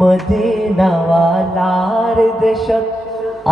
মদিনাওয়ালার দেশত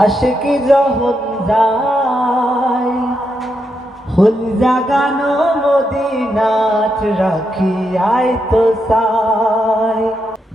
আশিকি যখন যায়। ফুল জাগানো মদিনাত রাখি আয় তো সাই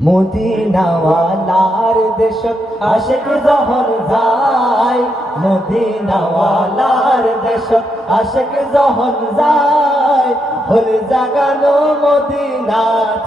মদিনাওয়ালার দেশত আশিক যখন যায়। মদিনাওয়ালার দেশত আশিক যখন যায় ফুল জাগানো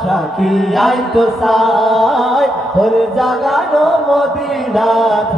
রাখি আয় তো সাই ফুল জাগানো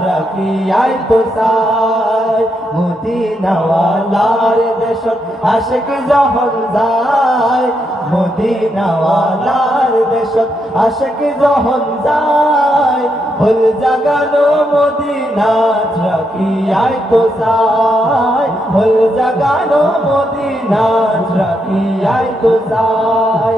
রাখি আয় তো সাই মদিনাওয়ালার দেশত আশিক যখন যায়, মদিনাওয়ালার দেশত আশিক যখন যায়। ফুল জাগানো মদিনাত রাখি আয় তো সাই ফুল জাগানো মদিনাত রাখি আয় তো সাই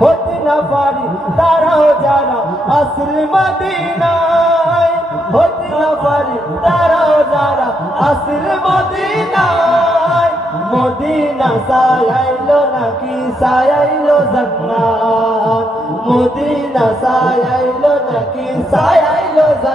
হতে না পারি তারাও যারা আসল মদিনায়। হতে না পারি তারাও যারা আসল মদিনায়। মদিনা সায়াইলো নাকি সায়াইলো জান্নাত। মদিনা সায়াইলো নাকি সায়াইলো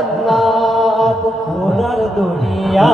জান্নাত ওনার দুনিয়া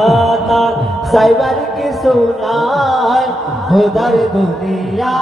তার। সাইবার কিছু নাই, খোদার দুনিয়া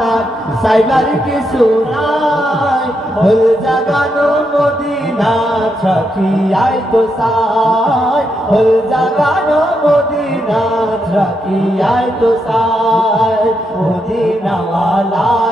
তার। সাইবার কিছু নাই হল জাগানো মদিনা আয় তো সাই। হল জাগানো মদিনা আয় তো সাই। মদিনাওয়ালার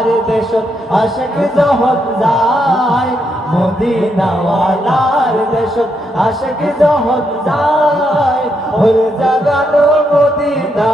দেশ আশক যখন যায়, মদিনাওয়ালার দেশ। আশক যখন যায় হল জাগানো মদিনা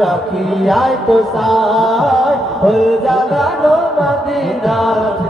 রাখি আয় তো সাই হল জাগানো মদিনা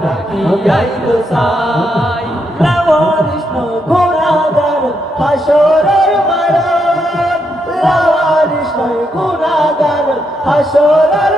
রাখি আয় তো সাই লাওয়ারিশ গুনাগার হাসরের মারান লাওয়ারিশ গুনাগার হাসরের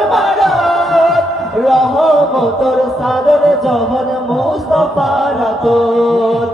রহমতর সাদর জহন মুস্তফার তোর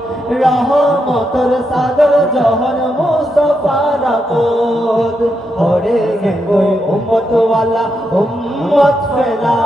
রহমতর সাদর জহন মুস্তফার তোর গে উম্মতওয়ালা উম্মত ফেলা।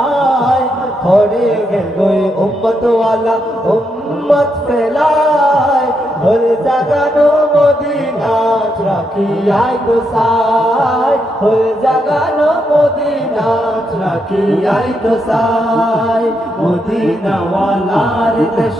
হরে গে গই উম্মত ওয়ালা উম্মত ফেলায়। হল জাগানো মদিনাত রাখি আয় তো সাই হল জাগানো মদিনাত রাখি আয় তো সাই মদিনাওয়ালার দেশ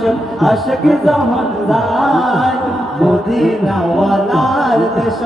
আশক যখন যায়। মদিনাওয়ালার দেশ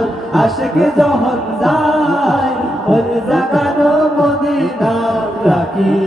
আশক যখন যায়।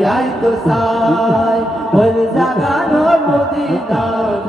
আয় তো সাই হল জাগানো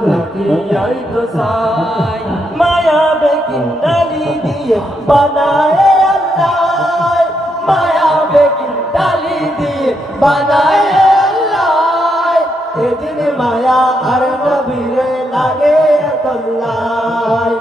রাখি আয় তো সাই মায়া বেকিন ডালি দিয়ে বানায় আল্লাহ। মায়া বেকিন ডালি দিয়ে বানায় আল্লাহ। এদিন মায়া আর নবীরে লাগে তল্লাই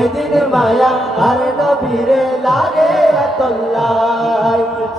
এদিন মায়া আর নবীরে লাগে তল্লাই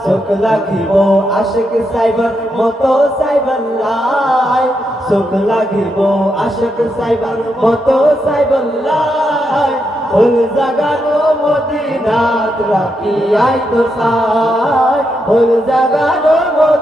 চোখ লাগিব আশেক সাইবার, মতো সাইবার লাই। চোখ লাগিব আশেক সাইবার, মতো সাইবার লাই। ফুল জাগানো মদিনাত রাখি আই তো সাই ফুল জাগানো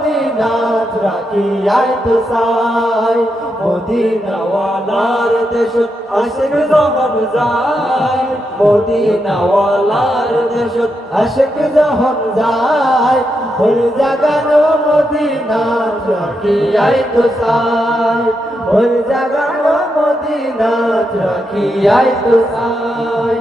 মদিনাত রাখি আই তো সাই। মদিনাওয়ালার দেশ আশেক যখন যায়। মদিনাওয়ালার দেশ আশেক যখন যায়। ফুল জাগানো মদিনাত রাখি আই তো সাই। ফুল জাগানো মদিনাত রাখি আই তো সাই।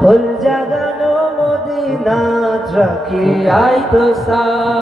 ফুল জাগানো মদিনাত রাখি তো সাই।